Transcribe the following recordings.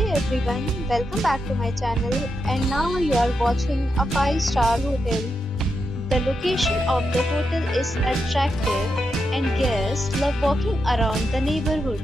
Hi everyone, welcome back to my channel and now you are watching a 5 star hotel. The location of the hotel is attractive and guests love walking around the neighborhood.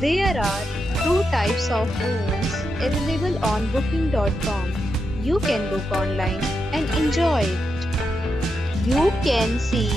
There are two types of rooms available on booking.com. You can book online and enjoy it. You can see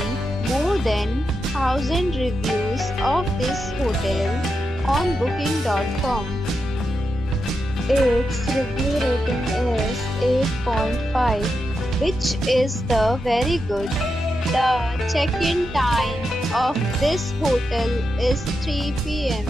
more than 1000 reviews of this hotel on booking.com. Its review rating is 8.5, which is the very good. The check-in time of this hotel is 3 pm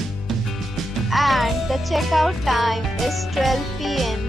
and the checkout time is 12 pm.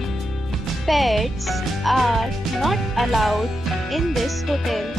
Pets are not allowed in this hotel.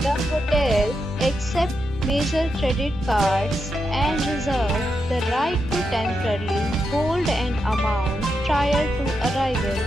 The hotel accepts major credit cards and reserve the right to temporarily hold an amount prior to arrival.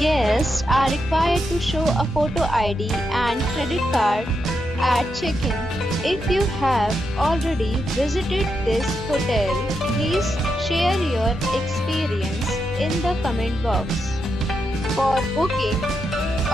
Guests are required to show a photo ID and credit card at check-in. If you have already visited this hotel, please share your experience in the comment box. For booking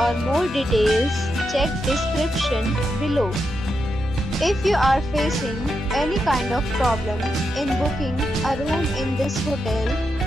or more details, check description below. If you are facing any kind of problem in booking a room in this hotel,